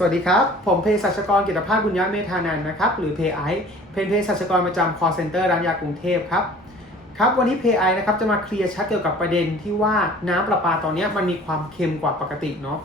สวัสดีครับ ผมเภสัชกรกิตภาพบุญญาเมธานันนะครับ หรือเพไอเป็นเภสัชกรประจำ call center ร้านยากรุงเทพครับ ครับวันนี้เพไอนะครับจะมาเคลียร์ชัดเกี่ยวกับประเด็นที่ว่าน้ำประปาตอนนี้มันมีความเค็มกว่าปกติเนาะ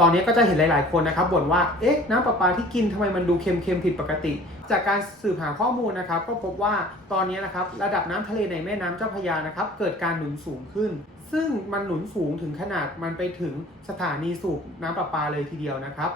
ตอนนี้ก็จะเห็นหลาย ๆ คนนะครับบ่นว่า เอ๊ะ น้ำประปาที่กินทำไมมันดูเค็มๆผิดปกติ จากการสืบหาข้อมูลนะครับ ก็พบว่าตอนนี้นะครับระดับน้ำทะเลในแม่น้ำเจ้าพระยานะครับ เกิดการหนุนสูงขึ้น ซึ่งมันหนุนสูงถึงขนาดมันไปถึงสถานีสูบน้ำประปาเลยทีเดียวนะครับ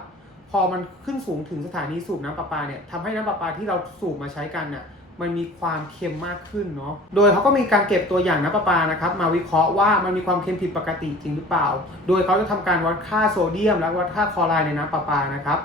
พอมันขึ้นสูงถึงสถานีสูบน้ำประปาเนี่ยทำให้น้ำประปาที่เราสูบมาใช้กันเนี่ยมันมีความเค็มมากขึ้นเนาะ โดยเขาก็มีการเก็บตัวอย่างน้ำประปานะครับ มาวิเคราะห์ว่ามันมีความเค็มผิดปกติจริงหรือเปล่า โดยเขาจะทำการวัดค่าโซเดียม และวัดค่าคลอไรด์ในน้ำประปานะครับ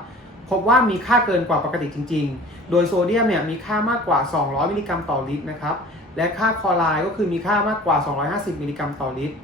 พบว่ามีค่าเกินกว่าปกติจริง ๆ โดยโซเดียมเนี่ยมีค่ามากกว่า 200 มิลลิกรัมต่อลิตรนะครับ และค่าคลอไรด์ก็คือมีค่ามากกว่า 250 มิลลิกรัมต่อลิตร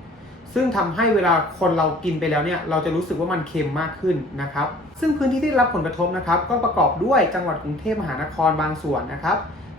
ซึ่งทำให้เวลาคนเรากินไปแล้วเนี่ยเราจะรู้สึกว่ามันเค็มมากขึ้นนะครับ ซึ่งพื้นที่ที่รับผลกระทบนะครับ ก็ประกอบด้วยจังหวัดกรุงเทพมหานครบางส่วนนะครับ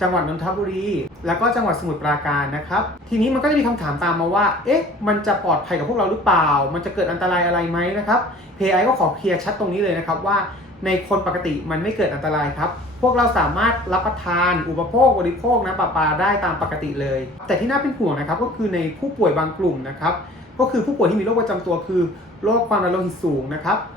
จังหวัดนนทบุรี แล้วก็จังหวัดสมุทรปราการนะครับ ทีนี้มันก็จะมีคำถามตามมาว่า เอ๊ะ มันจะปลอดภัยกับพวกเราหรือเปล่า มันจะเกิดอันตรายอะไรไหมนะครับ PI ก็ขอเคลียร์ชัดตรงนี้เลยนะครับว่าในคนปกติมันไม่เกิดอันตรายครับ พวกเราสามารถรับประทานอุปโภคบริโภคน้ำประปาได้ตามปกติเลย แต่ที่น่าเป็นห่วงนะครับก็คือในผู้ป่วยบางกลุ่มนะครับ ก็คือผู้ป่วยที่มีโรคประจำตัวคือโรคความดันโลหิตสูงนะครับ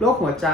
โรคหัวใจ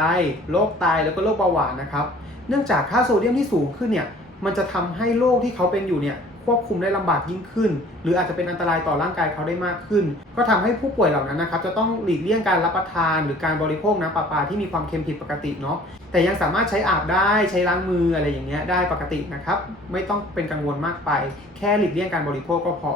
โรคไตแล้วก็โรคเบาหวานนะครับ เนื่องจากค่าโซเดียมที่สูงขึ้นเนี่ยมันจะทำให้โรคที่เขาเป็นอยู่เนี่ยควบคุมได้ลำบากยิ่งขึ้น หรืออาจจะเป็นอันตรายต่อร่างกายเขาได้มากขึ้น ก็ทำให้ผู้ป่วยเหล่านั้นนะครับจะต้องหลีกเลี่ยงการรับประทาน หรือการบริโภคน้ำประปาที่มีความเค็มผิดปกติเนาะ แต่ยังสามารถใช้อาบได้ใช้ล้างมืออะไรอย่างเงี้ยได้ปกตินะครับ ไม่ต้องเป็นกังวลมากไป แค่หลีกเลี่ยงการบริโภคก็พอ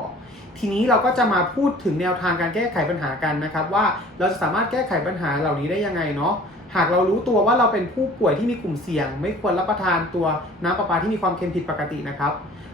ทีนี้เราก็จะมาพูดถึงแนวทางการแก้ไขปัญหากันนะครับ ว่าเราจะสามารถแก้ไขปัญหาเหล่านี้ได้ยังไงเนาะหากเรารู้ตัวว่าเราเป็นผู้ป่วยที่มีกลุ่มเสี่ยง ไม่ควรรับประทานตัวน้ำประปาที่มีความเค็มผิดปกตินะครับ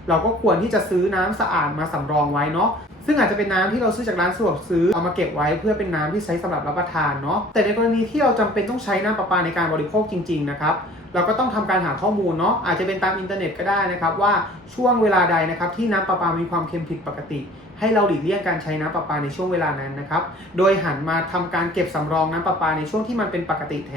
เราก็ควรที่จะซื้อน้ำสะอาดมาสำรองไว้เนาะซึ่งอาจจะเป็นน้ำที่เราซื้อจากร้านสะดวกซื้อเอามาเก็บไว้เพื่อเป็นน้ำที่ใช้สำหรับรับประทานเนาะแต่ในกรณีที่เราจำเป็นต้องใช้น้ำประปาในการบริโภคจริง ๆ นะครับเราก็ต้องทำการหาข้อมูลเนาะอาจจะเป็นตามอินเทอร์เน็ตก็ได้นะครับว่าช่วงเวลาใดนะครับที่น้ำประปามีความเค็มผิดปกติ ให้เราหลีกเลี่ยงการใช้น้ำประปาในช่วงเวลานั้นนะครับโดยหันมาทำการเก็บสำรองน้ำประปาในช่วงที่มันเป็นปกติแท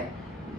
น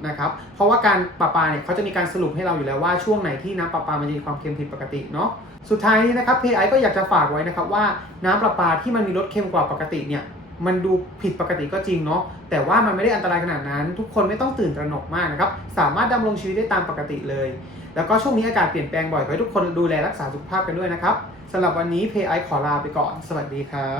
นะครับ เพราะว่าการประปาเนี่ยเขาจะมีการสรุปให้เราอยู่แล้วว่าช่วงไหนที่น้ำประปามันจะมีความเค็มผิดปกติเนาะ สุดท้ายนี้นะครับ PI ก็อยากจะฝากไว้นะครับว่าน้ำประปาที่มันมีรสเค็มกว่าปกติเนี่ยมันดูผิดปกติก็จริงเนาะแต่ว่ามันไม่ได้อันตรายขนาดนั้น ทุกคนไม่ต้องตื่นตระหนกมากนะครับ สามารถดำรงชีวิตได้ตามปกติเลย แล้วก็ช่วงนี้อากาศเปลี่ยนแปลงบ่อยให้ทุกคนดูแลรักษาสุขภาพกันด้วยนะครับสำหรับวันนี้ PI ขอลาไปก่อน สวัสดีครั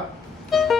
บ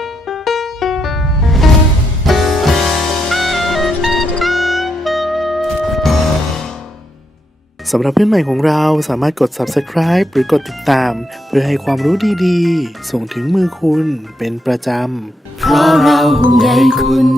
สำหรับเพื่อนใหม่ของเราสามารถกด subscribe หรือกดติดตาม เพื่อให้ความรู้ดีๆ ส่งถึงมือคุณเป็นประจำ เพราะเราห่วงใยคุณ